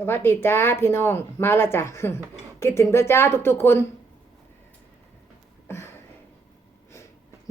สวัสดีจ้าพี่น้อง มาละจ้ะ คิดถึงเด้อจ้าทุกๆคน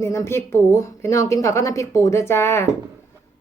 นี่น้ำพริกปู พี่น้องกินข้าวก็น้ำพริกปูเด้อจ้า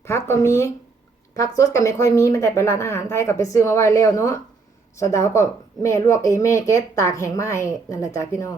ผักก็มีผักสดก็ไม่ค่อยมีมันแต่ไปร้านอาหารไทยก็ไปซื้อมาไว้แล้วเนาะสะดาวก็แม่ลวกเองแม่เก็ตตากแห้งมาให้นั่นแหละจ้าพี่น้อง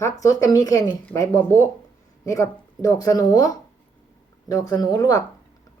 ผักสดก็มีแค่นี้ใบบัวบกนี่ก็ดอกสนูดอกสนูลวก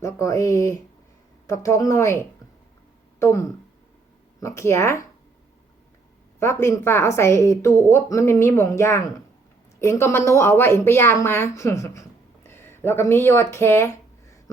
แล้วก็เอผักท้องน้อยต้ม มะเขือฟักลินฟ้าเอาใส่ไอ้ตู้อบมันไม่มีหม่องย่าง เองก็มโนเอาว่าเองไปย่างมา แล้วก็มียอดแค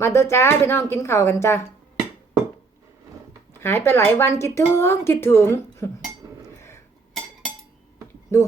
มาเด้อจ้าพี่น้องกินข้าวกันจ้าหายไปหลายวันคิดถึงคิดถึง ดู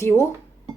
สิว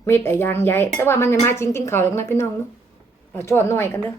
เม็ดไอ้ยางใหญ่ แต่ว่ามันไม่มาจริงกินข้าวหรอกนะพี่น้องเนาะเอาช้อนหน่อยกันเด้อ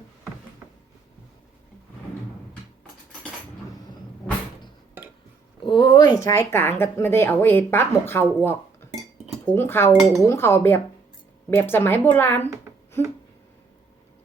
โอ้ยใช้กลางก็ไม่ได้เอาไอ้ปั๊บหมกเข่าออกหุงเข่าหุงเข่าแบบแบบสมัยโบราณ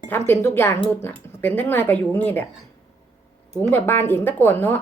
ทำเป็นทุกอย่างนุดน่ะเป็นทั้งนายก็อยู่งี้แหละหุงแบบบ้านเองตะก่อนเนาะ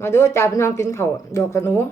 มาดูจ่าพี่น้องกินเขาดอกขนุน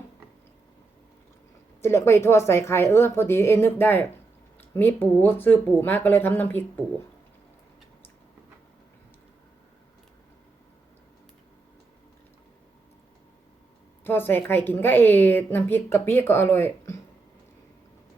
จะเล็กไปทอดใส่ไข่เออพอดีเอ็นนึกได้ มีปูซื้อปูมาก็เลยทำน้ำพริกปู ทอดใส่ไข่กินก็เอน้ำพริกกะปิก็อร่อย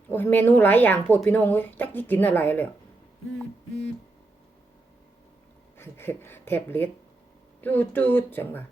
โอ้ยเมนูหลายอย่างโพดพี่น้องเว้ยจักที่กินอะไรเลยแทบเล็ดจูดจูดจังวะ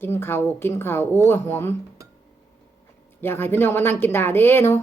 กินข้าวกินข้าวโอ้หอม อยากให้พี่น้องมานั่งกินดาเด้เนาะ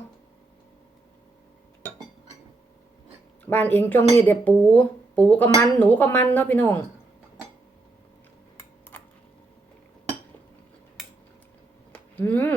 บ้านเองช่วงนี้เดี๋ยวปู ปูก็มันหนูก็มันเนาะพี่น้องอืม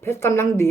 เพชรกำลังดี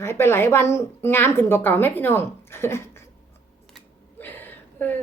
หายไปหลายวันงามขึ้นกว่าเก่าไหมพี่น้องเออ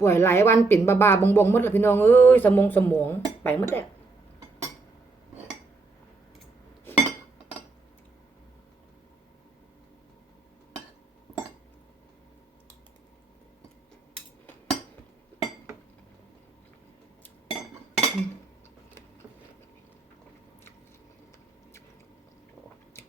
ป่วยหลายวันปิ่นบาบาบงบงหมดแล้วพี่น้องเอ้ยสมองสมองไปหมดแล้ว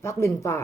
พักดินป่า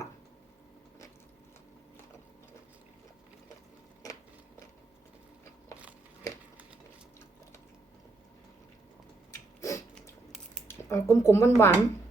กกลมๆหวานๆ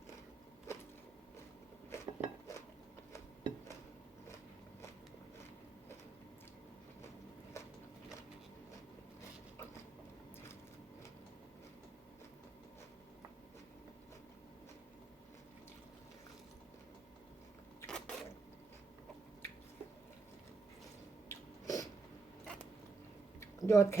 ยอดแค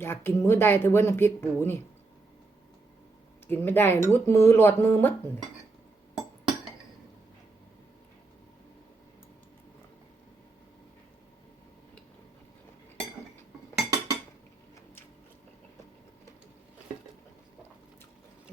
อยากกินมื้อใดเธอเว่าน้ำพริกปูนี่ กินไม่ได้รูดมือหลอดมือมัด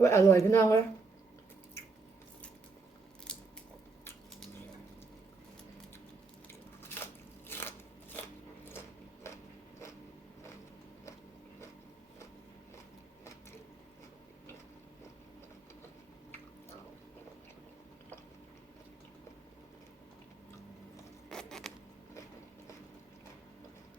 ว่าอร่อยพี่น้องเลย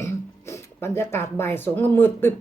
อ บรรยากาศบ่ายสองก็มืดตึบ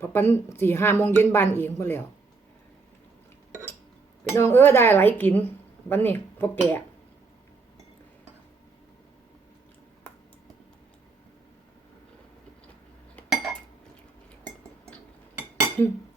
พอปันสี่ห้าโมงเย็นบานเองพอแล้วพี่น้องเออได้ไหลกินวันนี้พอแก่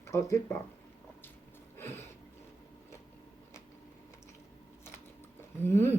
เขาคิดบอกอืม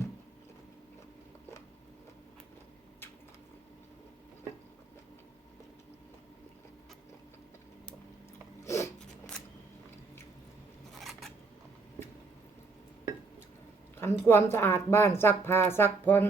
ำความสะอาดบ้านซักผ้าซักผ่อน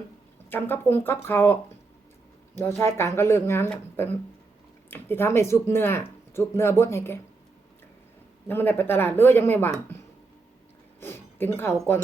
ทำกับกงกับเขาเราใช้การก็เลิกงานเป็นที่ทำให้ซุปเนื้อซุปเนื้อบดให้แกยังไม่ได้ไปตลาดเลยยังไม่ว่างกินข้าวก่อน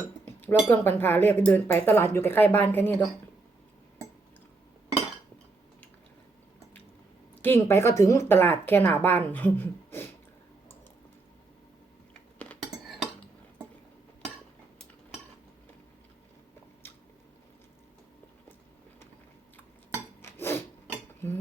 เราเครื่องปั่นขาเรียกเดินไปตลาดอยู่ใกล้ๆบ้านแค่นี้ดอกกิ้งไปก็ถึงตลาดแค่หน้าบ้าน อื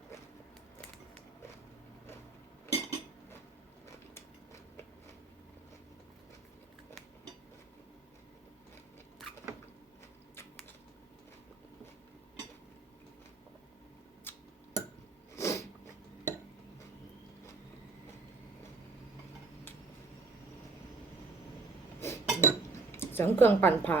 เสียงเครื่องปั่นผ่า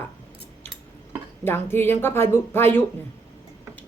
ดังทียังก็พายุพายุเนี่ย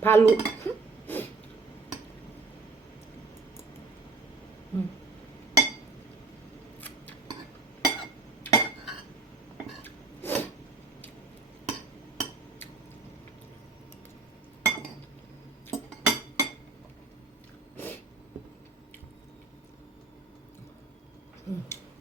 พาลุ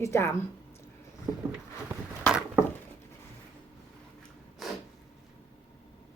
อีจาม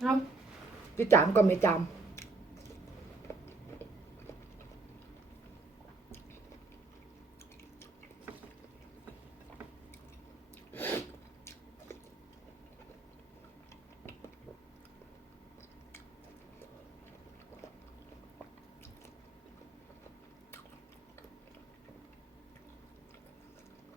เอ้า จะจามก็ไม่จาม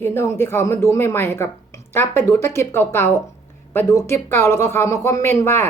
พี่น้องที่เขามาดูใหม่ๆกับ กลับไปดูตะคลิปเก่าๆไปดูคลิปเก่าแล้วก็เขามาคอมเมนต์ว่า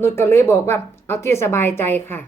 นุชก็เลยบอกว่า เอาที่สบายใจค่ะ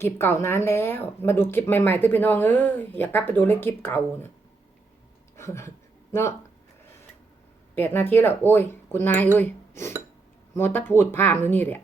คลิปเก่านานแล้ว มาดูคลิปใหม่ๆที่พี่น้องเอ้ยอยากกลับไปดูเลยคลิปเก่าเนาะแปดนาทีแล้วโอ้ย คุณนายเอ้ยมอตะพูดพามอยู่นี่แหละ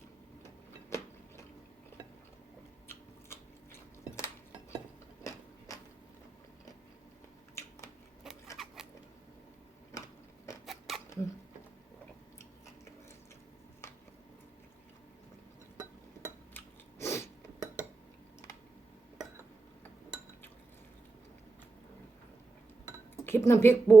คลิปน้ำพริกปู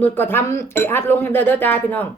นุดก็ทำไออาร์ตลงให้เด้อเด้อจ้าพี่น้อง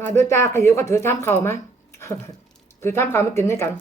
มาด้วยจ้าขยิวก็ถือทำเข่ามา ถือทำเข่ามากินด้วยกัน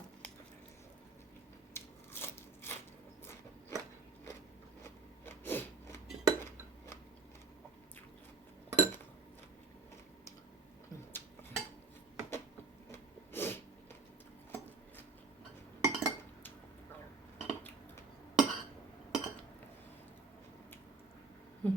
กิ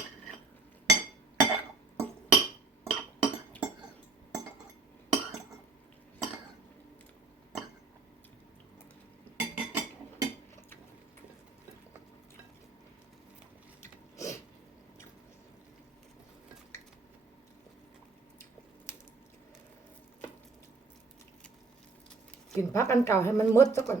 นพักอันเก่าให้มันมืดซะก่อน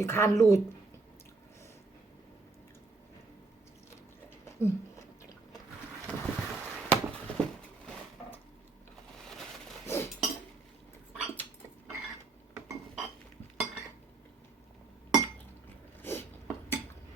ขี้คานรูด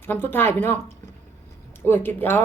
คำสุดท้ายพี่น้องโอ้ยกิบยาว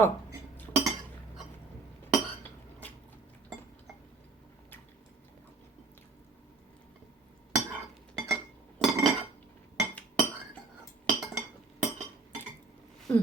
อืม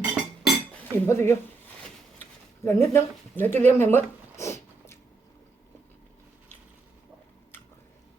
อิ่มพอดีเดี๋ยวนิดนึงเดี๋ยวจะเลี้ยงให้หมด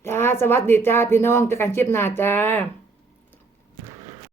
จ้าสวัสดีจ้าพี่น้องจะกันชิปหน้าจ้า